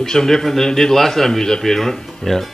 Looks some different than it did the last time we was up here, don't it? Yeah.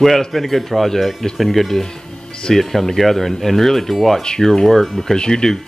Well, it's been a good project. It's been good to see it come together and, and really to watch your work because you do,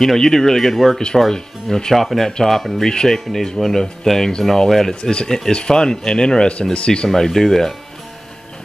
you know, you do really good work as far as you know chopping that top and reshaping these window things and all that. It's it's, it's fun and interesting to see somebody do that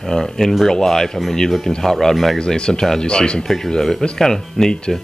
uh, in real life. I mean, you look in Hot Rod magazine. Sometimes you see some pictures of it. But it's kind of neat to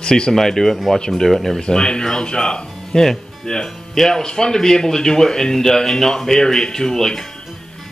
see somebody do it and watch them do it and everything. Playing their own shop. Yeah. Yeah. Yeah, it was fun to be able to do it and uh, and not bury it too, like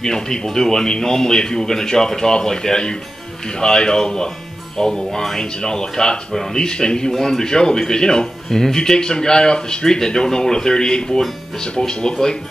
you know people do. I mean, normally if you were gonna chop a top like that, you you'd hide all the all the lines and all the cuts. But on these things, you want them to show because you know if you take some guy off the street that don't know what a 38 Ford is supposed to look like,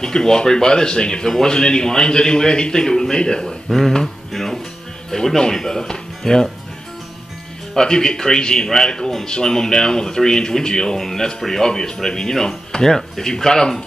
he could walk right by this thing. If there wasn't any lines anywhere, he'd think it was made that way. Mm-hmm. You know, they would know any better. Yeah. Uh, if you get crazy and radical and slim them down with a three-inch windshield, and that's pretty obvious. But I mean, you know. Yeah. If you cut them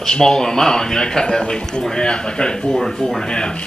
a smaller amount, I mean, I cut that like four and a half. I cut it four and four and a half.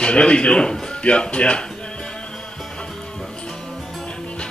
So really, you know, yeah. Yeah.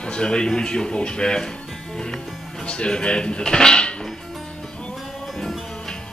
Once I laid the windshield post back, instead of adding to the roof.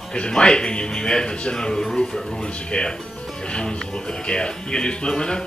Because in my opinion, when you add the center of the roof, it ruins the cab. It ruins the look of the cab. You gonna do split window?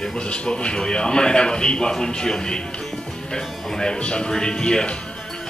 It was a split window, yeah. I'm gonna have a V-butt windshield made. Okay. I'm gonna have it separated here.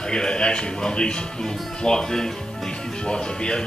I gotta actually weld these two slots in, these two slots up here.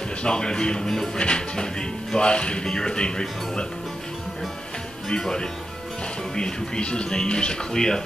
But it's not gonna be in the window frame, it's gonna be glass, it's gonna be urethane right for the lip. V-butted. So it'll be in two pieces, and they use a clear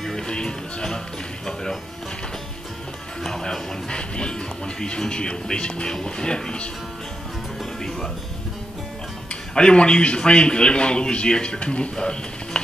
urethane in the center, and you buff it out. And I'll have one, one piece windshield, basically, a Yeah. piece with a V-butt. I didn't wanna use the frame, because I didn't wanna lose the extra two, uh,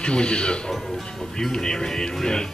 two inches of, of, of viewing area, you know what I Yeah. mean?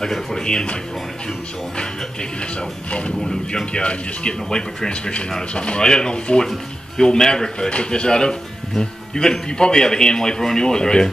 I gotta put a hand wiper on it too, so I'm gonna end up taking this out and probably going to a junkyard and just getting a wiper transmission out of something. Or I got an old Ford, the old Maverick that I took this out of. You got, you probably have a hand wiper on yours, right? Okay.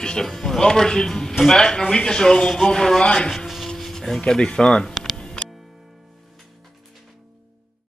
Just a. Well, we should come back in a week or so, we'll go for a ride. I think that'd be fun.